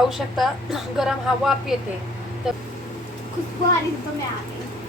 पाहू शकता गरम हा वाफ येते. तर खुशबू आ रही तो मैं आ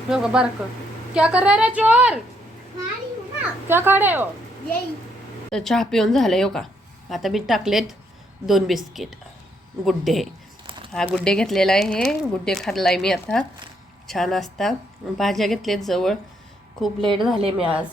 गई बारक क्या कर रहा रे चोर? खा रही हूँ ना. क्या खाडे हो? यही. तर चहा पिऊन झालंय हो का? आता मी टाकलेत दोन बिस्किट. गुड्डे. हा गुड्डे घेतलेला आहे हे. गुड्डे खाल्लाय मी आता. छान असता भाज्या घेतलेत जवळ. खूप लेट झाले मी आज.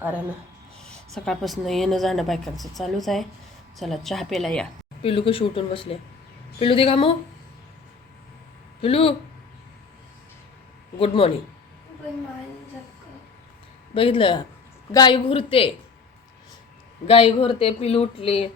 कारण सकाळपासून येणं जाणं बायकांचं चालूच आहे. चला चहा प्यायला या. पिलू कशी उठून बसले. पिलू दे मग पिलू गुड मॉर्निंग बघितलं? गाय घुरते. गाय घुरते पिलू उठले.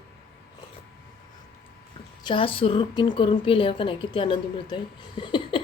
चहा सुरुकीन करून पिले हो का नाही? किती आनंद मिळतोय.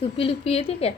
तू पिलू पियते काय?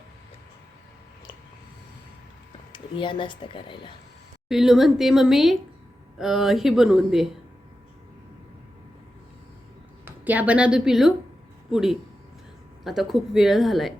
या नाश्ता करायला. पिल्लू म्हणते मम्मी ही बनवून दे. क्या बना दू पिलू पुडी. आता खूप वेळ झालाय.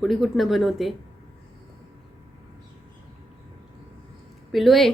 पुडी कुठनं बनवते? पिलू आहे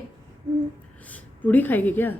पुडी खाएगी क्या?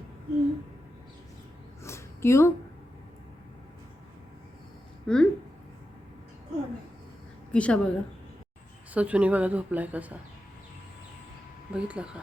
क्यों? हम्म? किशा बघा. सचुनी बघा झोपलाय कसा. बघितलं का?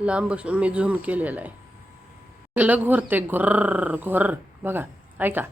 लांब बसून मी झूम केलेला आहे घोरते घोर घोर. बघा. ऐका.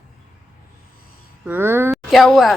हम्म, क्या हुआ?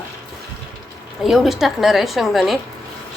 एवढीच टाकणार आहे शेंगदाणे.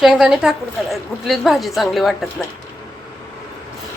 शेंगदाणे टाकून कुठलीच भाजी चांगली वाटत नाही.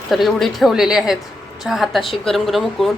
तर एवढी ठेवलेली आहेत. चहा हाताशी गरम गरम उकळून.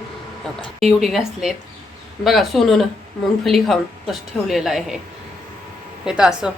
एवढी घासलेत. बघा सोनून मुंगफली खाऊन कसं ठेवलेलं आहे. हे. तर असं.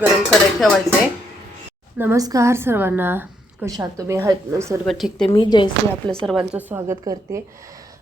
गरम करायला ठेवायचंय. नमस्कार सर्वांना. कशा तुम्ही? आहात सर्व ठीक. ते मी जयश्री आपलं सर्वांचं स्वागत करते.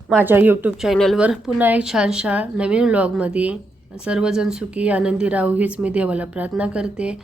माझ्या यूट्यूब चॅनलवर पुन्हा एक छानशा नवीन व्लॉगमध्ये सर्वजण सुखी आनंदी राहू हीच मी देवाला प्रार्थना करते.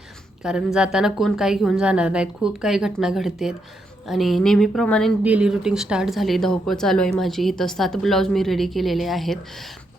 कारण जाताना कोण काही घेऊन जाणार नाहीत खूप काही घटना घडतात. आणि नेहमीप्रमाणे डेली रुटीन स्टार्ट झाली धावपळ चालू आहे माझी. इथं सात ब्लाऊज मी रेडी केलेले आहेत.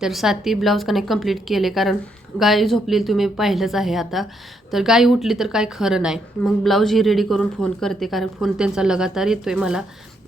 तर सातही ब्लाऊज कनेक्ट कंप्लीट केले कारण गाय झोपली तुम्ही पाहिलंच आहे आता. तर गाय उठली तर काय खरं नाही. मग ब्लाऊज ही रेडी करून फोन करते कारण फोन त्यांचा लगातार येतो आहे मला.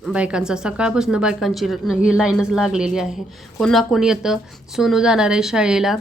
बायकांचा. सकाळपासून बायकांची ही लाईनच लागलेली आहे. कोण ना कोण येतं सोनू जाणार आहे शाळेला.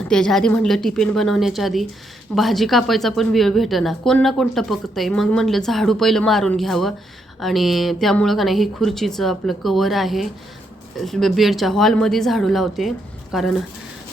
त्याच्या आधी म्हटलं टिफिन बनवण्याच्या आधी भाजी कापायचा पण वेळ भेटना. कोण ना कोण टपकतं आहे मग म्हटलं झाडू पहिलं मारून घ्यावं. आणि त्यामुळं का नाही हे खुर्चीचं आपलं कवर आहे. बेडच्या हॉलमध्ये झाडू लावते. कारण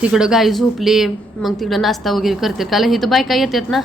तिकडं गाई झोपले मग तिकडं नाश्ता वगैरे करते. कारण इथं बायका येतात ना.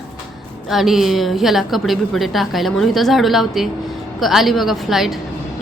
आणि ह्याला कपडे बिपडे टाकायला म्हणून इथं झाडू लावते. क आली बघा फ्लाईट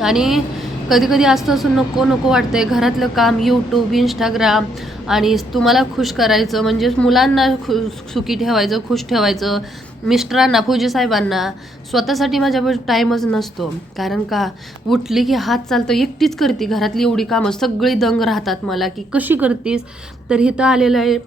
आणि कधी कधी असतं असं नको नको वाटतंय. घरातलं काम यूट्यूब इंस्टाग्राम आणि तुम्हाला खुश करायचं. म्हणजेच मुलांना खु सुखी ठेवायचं खुश ठेवायचं. मिस्टरांना फौजी साहेबांना. स्वतःसाठी माझ्यावर टाईमच नसतो. कारण का? उठली की हात चालतं. एकटीच करते. घरातली एवढी कामं. सगळी दंग राहतात मला. की कशी करतेस? तर इथं आलेलं आहे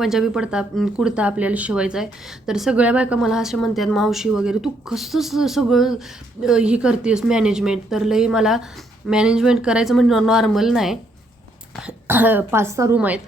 पंजाबी पडता कुडता आपल्याला शिवायचा आहे. तर सगळ्या बायका मला असे म्हणतात मावशी वगैरे तू कसं सगळं ही करतेस मॅनेजमेंट तर लई मला मॅनेजमेंट करायचं म्हणजे नॉर्मल नाही. पाच सहा रूम आहेत.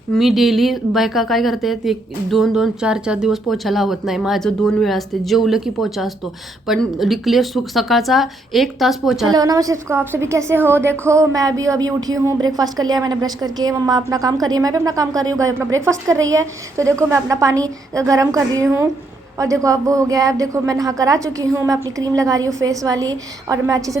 मी डेली बायका काय करते एक दोन दोन, चार चार दिवस पोछा लावत नाही. माझं दोन वेळ असते. जेवलं की पोछा असतो. पण डिक्लेअर सकाळचा एक तास पोछा हेलो नमस्कार आप सभी कैसे हो? देखो, मैं अभी अभी उठी हूँ. ब्रेकफास्ट कर लिया मैंने ब्रश करके. मम्मा अपना काम कर रही है. मैं भी अपना काम कर रही हूँ. गाय अपना ब्रेकफास्ट कर रही है. तो देखो, मैं अपना पानी गर्म कर रही हूँ. और देखो, अब वो हो गया है. अब देखो, मैं नहा कर आ चुकी हूँ. मैं अपनी क्रीम लगा रही हूँ फेस वाली. और मैं अच्छे से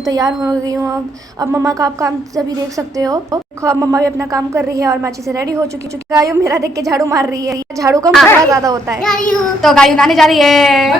तैयार हो गई हूँ अब. अब मम्मा का आप काम सभी देख सकते हो. देखो अब मम्मा भी अपना काम कर रही है और मैं अच्छे से रेडी हो चुकी चुकी। गायू मेरा देख के झाड़ू मार रही है। झाड़ू का थोड़ा ज़्यादा होता है। तो गायू नाने जा रही है।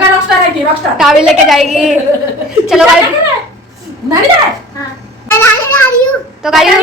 टावे लेके जाएगी। चलो गायू तो गायू?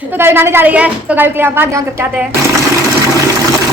तो गायू नाने जा रही है। तो गायू के लिए आप बात करके आते हैं?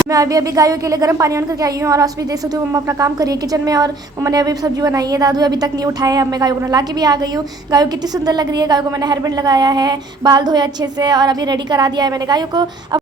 मैं अभी अभी गायों के लिए गर्म पानी ऑन करके आई हूँ और आप भी देख सकते हो मम्मा अपना काम कर रही है किचन में और मम्मा ने अभी सब्ज़ी बनाई है। दादू अभी तक नहीं उठाए हैं अब मैं गायों को नला के भी आ गई हूँ। गायों कितनी सुंदर लग रही है गायों को मैंने हेयर बैंड लगाया है बाल धोए अच्छे से और अभी रेडी करा दिया है मैंने गायों को। अब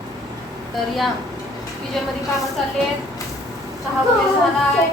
तर या किचनमध्ये कामं चालले चहा वगैरे झाला आहे।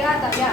या आता या.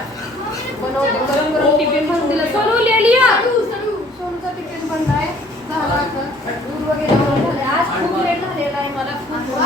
बनवते गरम गरम टिफ़िन बनवून दिलं सोनू लिया लिया. सोनूचा टिफ़िन बनला झाला दूध वगैरे बनवून झालंय. आज खूप लेट झालेला आहे मला खूप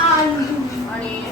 आणि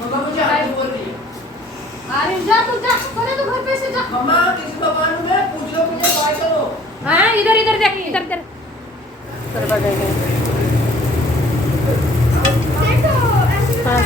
अरे जा तू जा. तू घर पैसे जा. मम्मा किसी भगवान में मुझे बाय करो. हां इधर इधर देख इधर इधर.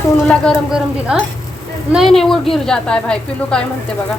सोनूला गरम गरम दिल हां. नाही नाही वो गिर जात आहे भाई पिलू काय म्हणते बघा.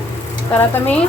तर आता मी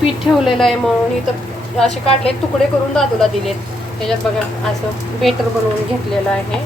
पीठ ठेवलेलं आहे म्हणून इथं असे काढले तुकडे करून दादूला दिलेत. त्याच्यात बघा असं बेटर बनवून घेतलेलं आहे.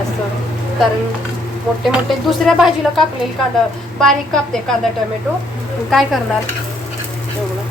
असं. कारण मोठे मोठे दुसऱ्या भाजीला कापलेली कांदा बारीक कापते कांदा टोमॅटो. काय करणार? एवढं.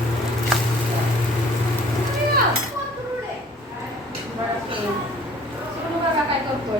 सोनू बघा काय करतोय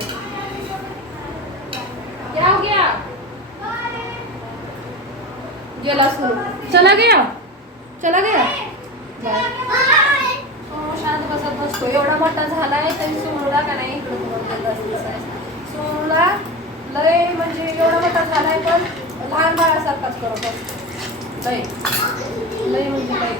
क्या हो गया गेला चला गया चला गया बसत. नसतो एवढा मोठा झालाय तरी सोनूला का नाही इकडे बोलत सोनूला लय म्हणजे एवढा मोठा झालाय पण लहान बाळासारखाच करत असतो. लय. लय म्हणजे लय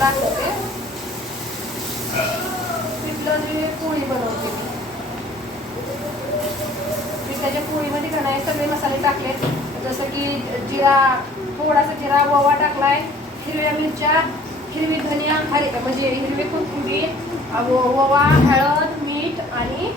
दाखवते. तिथलं जी पोळी बनवते. पिठाच्या पोळीमध्ये का नाही सगळे मसाले टाकले जसं की जिरा थोडासा जिरा ओवा टाकलाय हिरव्या मिरच्या हिरवी धनिया हरे म्हणजे हिरवी कोथिंबीर ओवा हळद मीठ आणि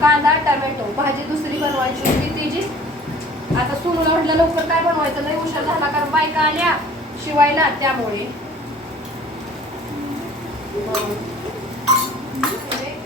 कांदा टमॅटो. भाजी दुसरी बनवायची होती तिची जी. आता सोनूला म्हटलं लवकर काय बनवायचं? नाही उशीर झाला कारण बायका आल्या शिवायला त्यामुळे.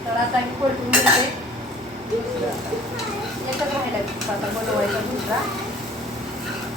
तर आता मी पलटून घेते याच्यात राहिला आता बनवायचा दुसरा.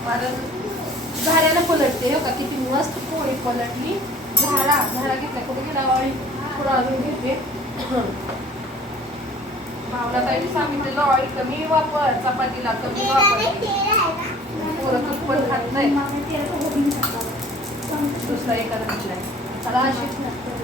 माझं झाड्याला पलटते हो का? किती मस्त पोळी पलटली. झाडा झाडा घेतला कुठे गेला वाळी? थोडं अजून घेते? भावना ताईने सांगितलेलं ऑइल कमी वापर चपातीला कमी वापर. पोरं तूप पण खात नाही दुसरा एखादा घेतलाय मला अशी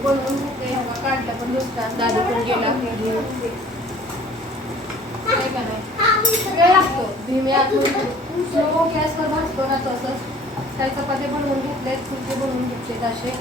बनवून घेते काढलं पण दुसरा दादू पण गेला. काय का नाही वेळ लागतो. धीमे आतून स्लो गॅसवर भाजतो ना तसंच. काही चपाती बनवून घेतलेत फुलके बनवून घेतलेत असे.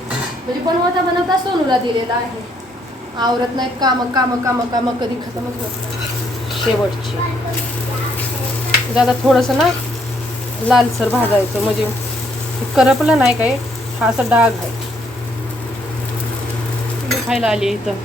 म्हणजे बनवता बनवता सोनूला दिलेला आहे. आवरत नाहीत कामं कामं कामं कामं कधी खतमच होत. शेवटची. दादा थोडंसं ना लालसर भाजायचं म्हणजे करपलं नाही काय हा असा डाग आहे. खायला आली इथं.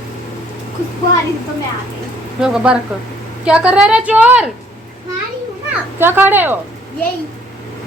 खुशबू आ रही थी तो मैं आ गई का बारक. क्या कर रहे रे चोर? क्या खा रहे हो? यही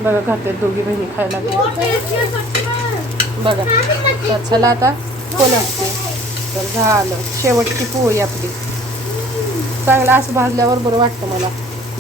बघा खाते दोघी बहिणी खायला. बघा तर चला आता पलटते तर झालं. शेवटची पोळी आपली. चांगलं असं भाजल्यावर बरं वाटतं मला.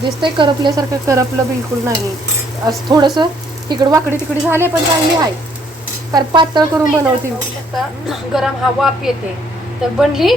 दिसतंय करपल्यासारखं करपलं बिलकुल नाही. असं थोडंसं तिकडं वाकडी तिकडे झाले पण चांगली आहे. कारण पातळ करून बनवतील. गरम हा वाफ येते. तर बनली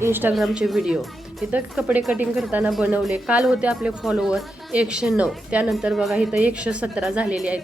इंस्टाग्रामचे व्हिडिओ. इथं कपडे कटिंग करताना बनवले. काल होते आपले फॉलोवर एकशे नऊ. त्यानंतर बघा इथं एकशे सतरा झालेले आहेत.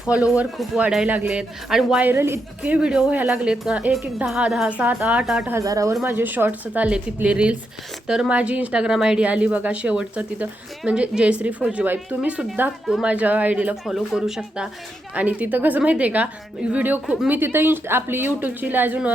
फॉलोवर खूप वाढायला लागलेत. आणि व्हायरल इतके व्हिडिओ व्हायला लागलेत ना एक एक दहा दहा सात आठ आठ हजारावर माझे शॉर्ट्स आले तिथले रील्स तर माझी इंस्टाग्राम आय डी आली बघा शेवटचं तिथं. म्हणजे जयश्री फौजीबाई तुम्ही सुद्धा माझ्या आय डीला फॉलो करू शकता. आणि तिथं कसं माहिती आहे का व्हिडिओ खूप मी तिथं इंस्ट आपली यूट्यूबची अजून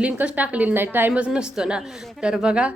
लिंकच टाकलेली नाही. टाईमच नसतो ना. तर बघा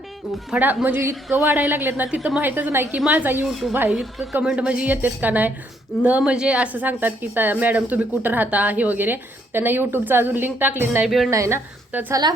फडा म्हणजे इतकं वाढायला लागलेत ना तिथं माहीतच नाही की माझा यूट्यूब आहे. इतकं कमेंट म्हणजे येतेच का नाही? न म्हणजे असं सांगतात की मॅडम तुम्ही कुठं राहता? हे वगैरे. त्यांना यूट्यूबचा अजून लिंक टाकली नाही वेळ नाही ना. तर चला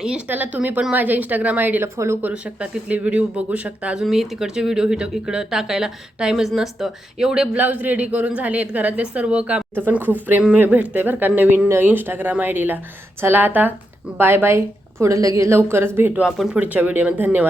इंस्टाला तुम्ही पण माझ्या इंस्टाग्राम आय डीला फॉलो करू शकता. तिथले व्हिडिओ बघू शकता. अजून मी तिकडचे व्हिडिओ हिट इकडं टाकायला टाईमच नसतं. एवढे ब्लाऊज रेडी करून झाले आहेत घरातले सर्व काम. पण खूप प्रेम भेटते बरं का नवीन इंस्टाग्राम आय डीला चला आता बाय बाय पुढे लगे लवकरच भेटू. आपण पुढच्या व्हिडिओमध्ये धन्यवाद.